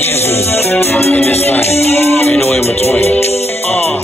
in this thing. Ain't no in between. Uh,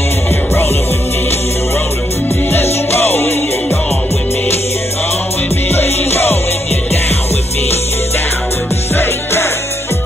you're with me, you're with me. Let's roll. You're with me, you're with me. Let's go. You're down with me, you're down with me. Say that.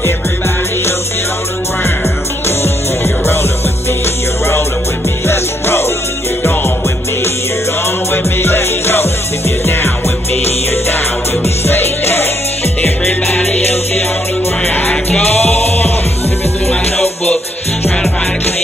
Everybody else get on the.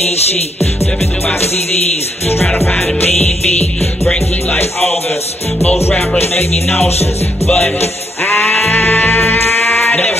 Clean sheet. Flipping through my CDs, trying to find a mean beat. Bring heat like August. Most rappers make me nauseous, but I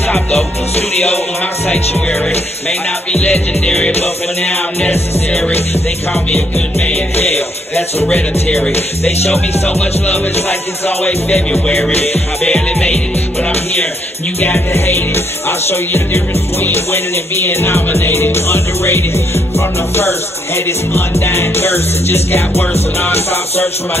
stop though. Studio, my sanctuary. May not be legendary, but for now I'm necessary. They call me a good man. Hell, that's hereditary. They show me so much love, it's like it's always February. I barely made it, but I'm here. You got to hate it. I'll show you the difference between winning and being nominated. Underrated from the first. Had this undying thirst. It just got worse. And I stop search for my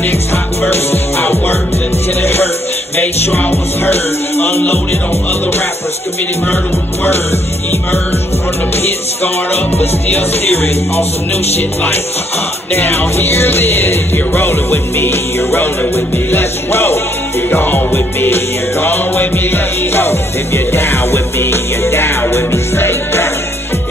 next hot verse. I worked until it hurt. Made sure I was heard. Unloaded on other rappers. Committed murder with word. Emerged from the pit. Scarred up, but still serious. On some new shit like, uh-uh. Now hear this. You're rolling with me, you're rolling with me. Let's roll. You're going with me, you're going with me. Let's go. If you're down with me, you're down with me. Say that.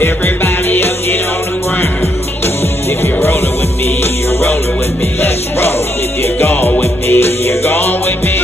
Everybody else get on the ground. If you're rolling with me, you're rolling with me. Let's roll. If you're going with me, you're going with me.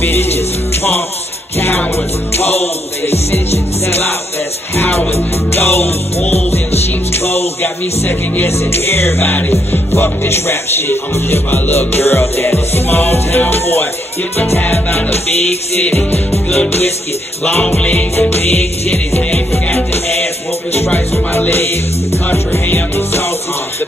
Bitches, punks, cowards, hoes. They cinch and sell out. That's how it goes. Wolves in sheep's clothes got me second guessing everybody. Fuck this rap shit. I'ma give my little girl daddy. Small town boy, hypnotized by the big city. Good whiskey, long legs and big titties. Ain't forgot the ass whooping stripes on my legs. The country ham and sausage, the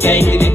bacon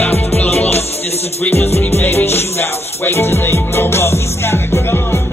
bout to blow up. Disagreements be baby shootouts. Wait till they blow up. He's got a gun.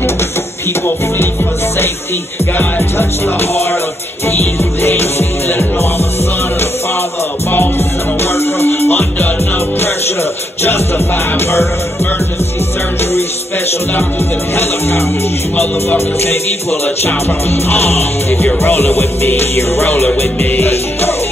People flee for safety. God touch the heart of he who hates me. Let know I'm a son of the father, a boss and a worker. Under enough pressure, justify murder. Emergency surgery, special doctors and helicopters. You motherfuckers pull a chopper. Uh, if you're rolling with me, you're rolling with me.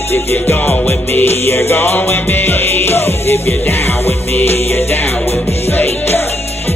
If you're going with me, you're going with me. If you're down with me, you're down with me. Say.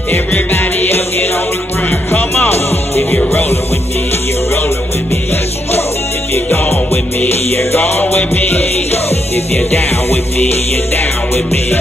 Everybody else get on the ground. Come on. If you're rolling with me, you're rolling with me. If you're going with me, you're going with me. If you're down with me, you're down with me.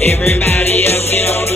Everybody else get on the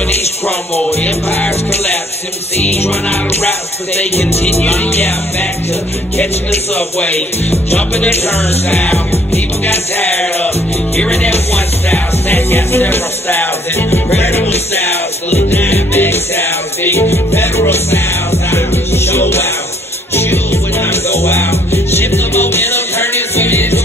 companies crumble, empires collapse, MCs run out of raps, but they continue to yap back to catching the subway, jumping the turnstile. People got tired of hearing that one style. Stack got several styles incredible styles. Little bag styles, big federal styles. I show out, choose when I go out. Shift the momentum, turn it into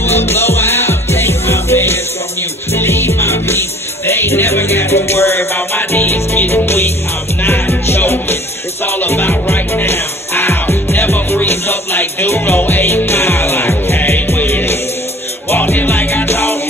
a blowout. Take my fans from you, leave my peace. They ain't never got to worry about my knees getting weak. I'm not joking. It's all about right now. I'll never freeze up like Duno 8 Mile. I came with it. Walked in like I talk.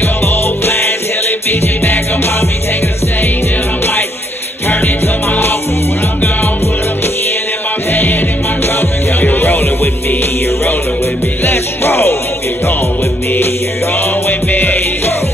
Elbow flying, telling bitches back up on me, taking the stage, and I'm like, turn it to my office. When I'm gone, put a in in my pad, in my coffin. You're rolling with me, you're rolling with me. Let's roll. If you're going with me, you're going with me.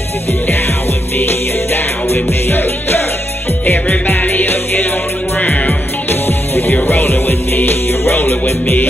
Me, you're rolling with me.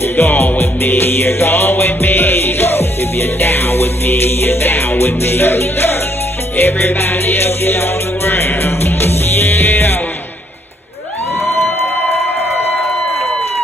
You're going with me, you're going with me. If you're down with me, you're down with me. Everybody else get on the ground. Yeah.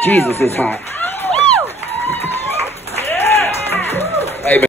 Jesus is hot.